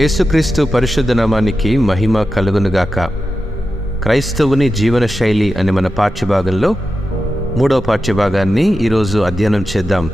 యేసుక్రీస్తు పరిశుద్ధ నామానికి మహిమ కలుగునుగాక. క్రైస్తవుని జీవన శైలి అనే మన పాఠ్యభాగంలో మూడవ పాఠ్యభాగాన్ని ఈరోజు అధ్యయనం చేద్దాం.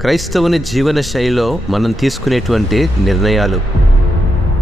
క్రైస్తవుని జీవన శైలిలో మనం తీసుకునేటువంటి నిర్ణయాలు.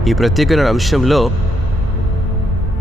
ఈ ప్రత్యేకమైన అంశంలో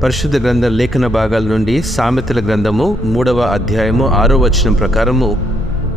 పరిశుద్ధ గ్రంథ లేఖన భాగాల నుండి సామెతల గ్రంథము మూడవ అధ్యాయము ఆరో వచనం ప్రకారము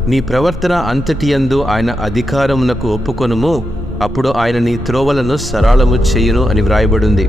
నీ ప్రవర్తన అంతటి యందు ఆయన అధికారమునకు ఒప్పుకొనుము. అప్పుడు ఆయన నీ త్రోవలను సరళము చేయును అని వ్రాయబడింది.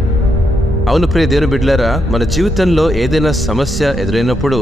అవును ప్రియ దేవుని బిడ్డలారా మన జీవితంలో ఏదైనా సమస్య ఎదురైనప్పుడు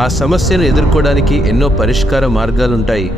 ఆ సమస్యను ఎదుర్కోవడానికి ఎన్నో పరిష్కార మార్గాలుంటాయి.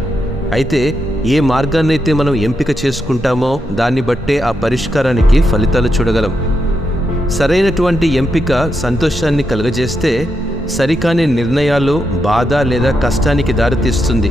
అయితే ఏ మార్గాన్నైతే మనం ఎంపిక చేసుకుంటామో దాన్ని బట్టే ఆ పరిష్కారానికి ఫలితాలు చూడగలం. సరైనటువంటి ఎంపిక సంతోషాన్ని కలుగజేస్తే సరికాని నిర్ణయాలు బాధ లేదా కష్టానికి దారితీస్తుంది.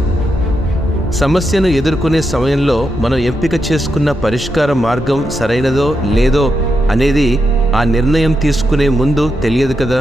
సమస్యను ఎదుర్కొనే సమయంలో మనం ఎంపిక చేసుకున్న పరిష్కార మార్గం సరైనదో లేదో అనేది ఆ నిర్ణయం తీసుకునే ముందు తెలియదు కదా.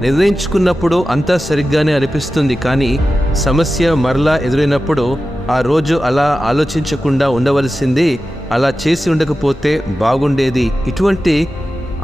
నిర్ణయించుకున్నప్పుడు అంతా సరిగ్గానే అనిపిస్తుంది కానీ సమస్య మరలా ఎదురైనప్పుడు ఆ రోజు అలా ఆలోచించకుండా ఉండవలసింది అలా చేసి ఉండకపోతే బాగుండేది. ఇటువంటి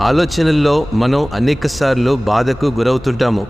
ఆలోచనల్లో మనం అనేకసార్లు బాధకు గురవుతుంటాము.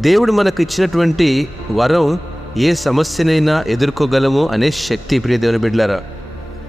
దేవుడు మనకు ఇచ్చినటువంటి వరం ఏ సమస్యనైనా ఎదుర్కోగలము అనే శక్తి ప్రియదేవుని బిడ్లారా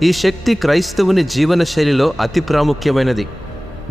ఈ శక్తి క్రైస్తవుని జీవన శైలిలో అతి ప్రాముఖ్యమైనది.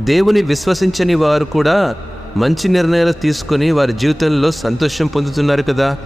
దేవుని విశ్వసించని వారు కూడా మంచి నిర్ణయాలు తీసుకొని వారి జీవితంలో సంతోషం పొందుతున్నారు కదా.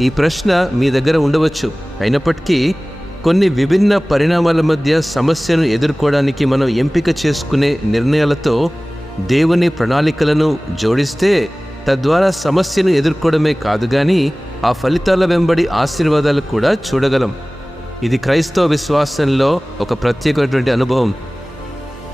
ఈ ప్రశ్న మీ దగ్గర ఉండవచ్చు. అయినప్పటికీ కొన్ని విభిన్న పరిణామాల మధ్య సమస్యను ఎదుర్కోవడానికి మనం ఎంపిక చేసుకునే నిర్ణయాలతో దేవుని ప్రణాళికలను జోడిస్తే తద్వారా సమస్యను ఎదుర్కోవడమే కాదు కానీ ఆ ఫలితాల వెంబడి ఆశీర్వాదాలు కూడా చూడగలం. ఇది క్రైస్తవ విశ్వాసంలో ఒక ప్రత్యేకమైనటువంటి అనుభవం.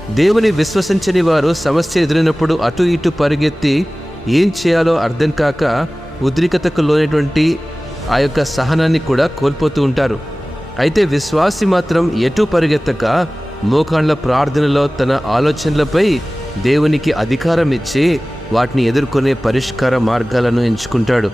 దేవుని విశ్వసించని వారు సమస్య ఎదురైనప్పుడు అటు ఇటు పరిగెత్తి ఏం చేయాలో అర్థం కాక ఉద్రిక్తతకు లోనటువంటి ఆ యొక్క సహనాన్ని కూడా కోల్పోతూ ఉంటారు. అయితే విశ్వాసి మాత్రం ఎటు పరిగెత్తక మోకాండ్ల ప్రార్థనలో తన ఆలోచనలపై దేవునికి అధికారం ఇచ్చి వాటిని ఎదుర్కొనే పరిష్కార మార్గాలను ఎంచుకుంటాడు.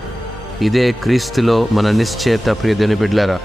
ఇదే క్రీస్తులో మన నిశ్చేత ప్రియదేని బిడ్లారా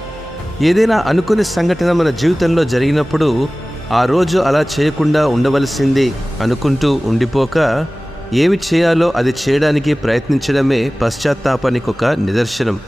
ఏదైనా అనుకునే సంఘటన మన జీవితంలో జరిగినప్పుడు ఆ రోజు అలా చేయకుండా ఉండవలసింది అనుకుంటూ ఉండిపోక ఏమి చేయాలో అది చేయడానికి ప్రయత్నించడమే పశ్చాత్తాపానికి ఒక నిదర్శనం.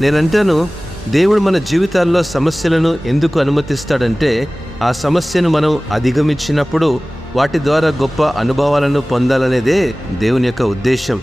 నేనంటాను దేవుడు మన జీవితాల్లో సమస్యలను ఎందుకు అనుమతిస్తాడంటే ఆ సమస్యను మనం అధిగమించినప్పుడు వాటి ద్వారా గొప్ప అనుభవాలను పొందాలనేదే దేవుని యొక్క ఉద్దేశం.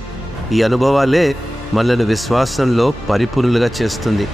ఈ అనుభవాలే మనల్ని విశ్వాసంలో పరిపూర్ణులుగా చేస్తుంది.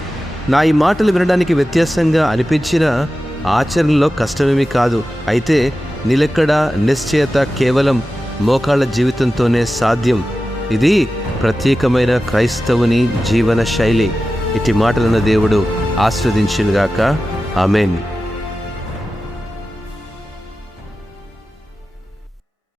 నా ఈ మాటలు వినడానికి వ్యత్యాసంగా అనిపించిన ఆచరణలో కష్టమేమీ కాదు. అయితే నిలకడ నిశ్చయత కేవలం మోకాళ్ళ జీవితంతోనే సాధ్యం. ఇది ప్రత్యేకమైన క్రైస్తవుని జీవన శైలి. ఇటు మాటలను దేవుడు ఆస్వాదించినగాక. ఆమెన్.